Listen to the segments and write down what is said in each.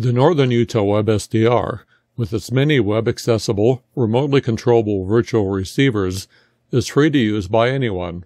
The Northern Utah Web SDR, with its many web accessible, remotely controllable virtual receivers, is free to use by anyone.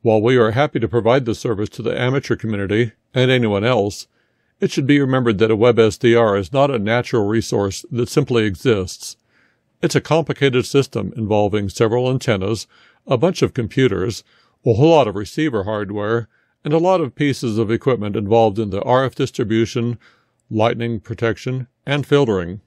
While we are happy to provide the service to the amateur community and anyone else, it should be remembered that a web SDR is not a natural resource that simply exists. It's a complicated system involving several antennas, a bunch of computers, a whole lot of receiver hardware, and a lot of pieces of equipment involved in the RF distribution, lightning protection, and filtering.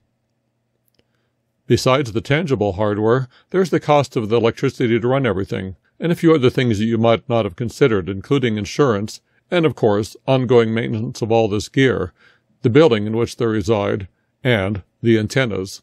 Besides the tangible hardware, there's the cost of the electricity to run everything, and a few other things that you might not have considered, including insurance, and of course, ongoing maintenance of all this gear, the building in which they reside, and the antennas.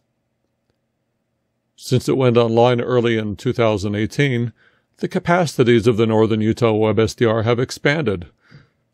Since it went online early in 2018, the capacities of the Northern Utah WebSDR have expanded.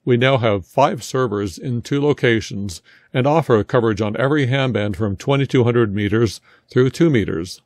We now have five servers in two locations and offer coverage on every ham band from 2200 meters through 2 meters.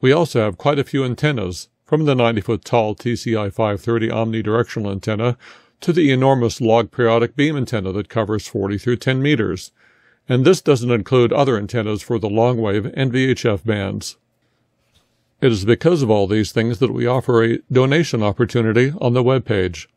We also have quite a few antennas, from the 90 foot tall TCI 530 omnidirectional antenna to the enormous log periodic beam antenna that covers 40 through 10 meters. And this doesn't include other antennas for the long wave and VHF bands. It is because of all these things that we offer a donation opportunity on the web page.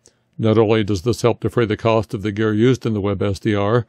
Not only does this help defray the cost of the gear used in the WebSDR,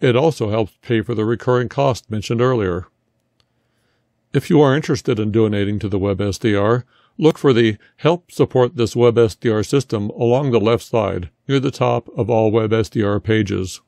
it also helps pay for the recurring cost mentioned earlier. If you are interested in donating to the WebSDR, look for the Help Support this WebSDR system along the left side, near the top of all WebSDR pages.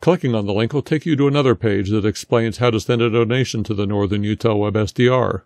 Clicking on the link will take you to another page that explains how to send a donation to the Northern Utah WebSDR.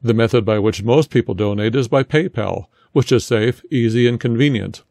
The method by which most people donate is by PayPal, which is safe, easy, and convenient.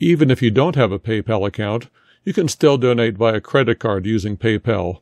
Even if you don't have a PayPal account, you can still donate via credit card using PayPal.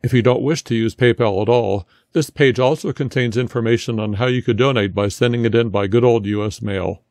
If you don't wish to use PayPal at all, this page also contains information on how you could donate by sending it in by good old U.S. mail.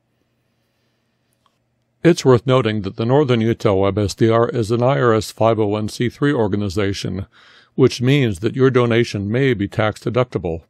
It's worth noting that the Northern Utah WebSDR is an IRS 501c3 organization, which means that your donation may be tax deductible.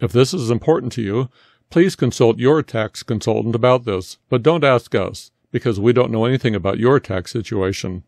If this is important to you, Please consult your tax consultant about this, but don't ask us, because we don't know anything about your tax situation.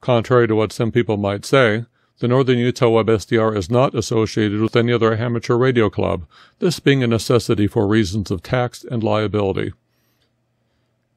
Contrary to what some people might say, the Northern Utah WebSDR is not associated with any other amateur radio club, this being a necessity for reasons of tax and liability.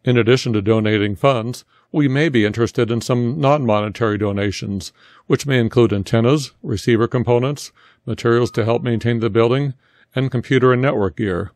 In addition to donating funds, we may be interested in some non monetary donations, which may include antennas, receiver components, materials to help maintain the building, and computer and network gear.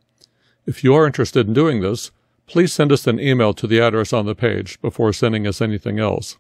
If you are interested in doing this, please send us an email to the address on the page before sending us anything else.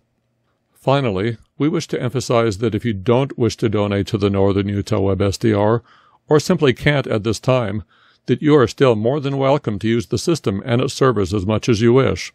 Finally, we wish to emphasize that if you don't wish to donate to the Northern Utah WebSDR, or simply can't at this time, that you are still more than welcome to use the system and its service as much as you wish.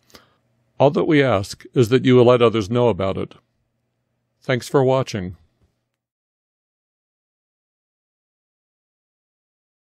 All that we ask is that you will let others know about it. Thanks for watching.